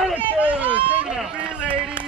Attitude! Take it out.